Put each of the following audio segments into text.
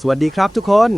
สวัสดีครับทุกคน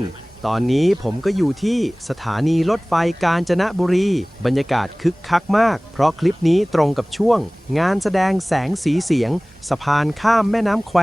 ตอนนี้ผมก็อยู่ที่สถานีรถไฟกาญจนบุรี บรรยากาศคึกคักมาก เพราะคลิปนี้ตรงกับช่วง งานแสดงแสงสีเสียง สะพานข้ามแม่น้ำแคว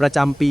ประจำปี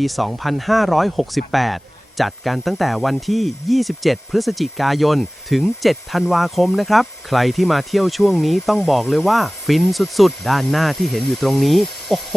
2568 จัดกันตั้งแต่วันที่ 27 พฤศจิกายน ถึง 7 ธันวาคมนะครับ ใครที่มาเที่ยวช่วงนี้ต้องบอกเลยว่า ฟินสุดๆ ด้านหน้าที่เห็นอยู่ตรงนี้ โอ้โห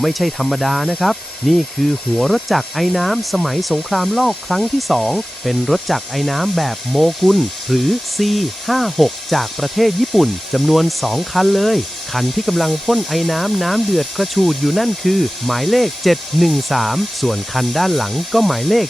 ไม่ใช่ธรรมดานะครับ นี่คือหัวรถจักรไอ้น้ำสมัยสงครามโลกครั้งที่ 2 เป็นรถจักรไอ้น้ำแบบโมกุล หรือ C56 จากประเทศญี่ปุ่นจำนวน 2 คันเลย คันที่กำลังพ่นไอ้น้ำน้ำเดือดกระชูดอยู่นั่นคือ หมายเลข 713 ส่วนคันด้านหลังก็หมายเลข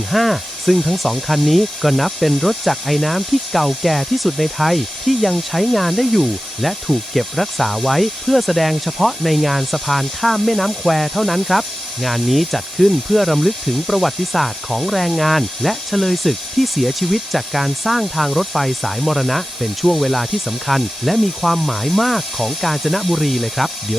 715 ซึ่งทั้งสองคันนี้ก็นับเป็นรถจักรไอ้น้ำที่เก่าแก่ที่สุดในไทยที่ยังใช้งานได้อยู่ และถูกเก็บรักษาไว้เพื่อแสดงเฉพาะในงานสะพานข้ามแม่น้ำแควเท่านั้นครับ งานนี้จัดขึ้นเพื่อรำลึกถึงประวัติศาสตร์ของแรงงาน และเฉลยศึกที่เสียชีวิตจากการสร้างทางรถไฟสายมรณะ เป็นช่วงเวลาที่สำคัญ และมีความหมายมากของกาญจนบุรีเลยครับ เดี๋ย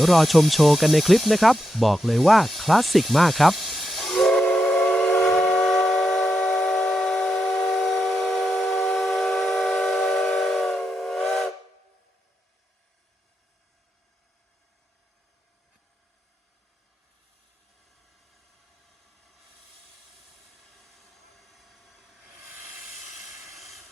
วรอชมโชว์กันในคลิปนะครับ บอกเลยว่าคลาสสิกมากครับ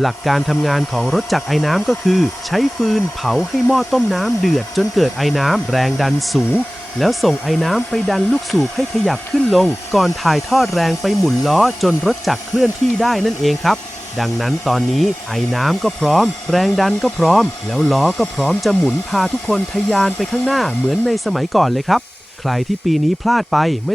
หลักการทำงานของรถจักรไอ้น้ำก็คือ ใช้ฟืนเผาให้หม้อต้มน้ำเดือดจนเกิดไอ้น้ำแรงดันสูง แล้วส่งไอ้น้ำไปดันลูกสูบให้ขยับขึ้นลง ก่อนถ่ายทอดแรงไปหมุนล้อจนรถจักรเคลื่อนที่ได้นั่นเองครับ ดังนั้นตอนนี้ไอ้น้ำก็พร้อม แรงดันก็พร้อม แล้วล้อก็พร้อมจะหมุนพาทุกคนทะยานไปข้างหน้าเหมือนในสมัยก่อนเลยครับ รที่ปีนี้พลาดไปไม่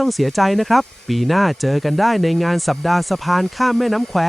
ต้องเสียใจนะครับ ปีหน้าเจอกันได้ในงานสัปดาห์สะพานข้ามแม่น้ำแคว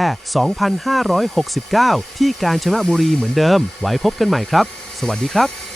2569 ที่กาญจนบุรีเหมือนเดิม ไว้พบกันใหม่ครับ สวัสดีครับ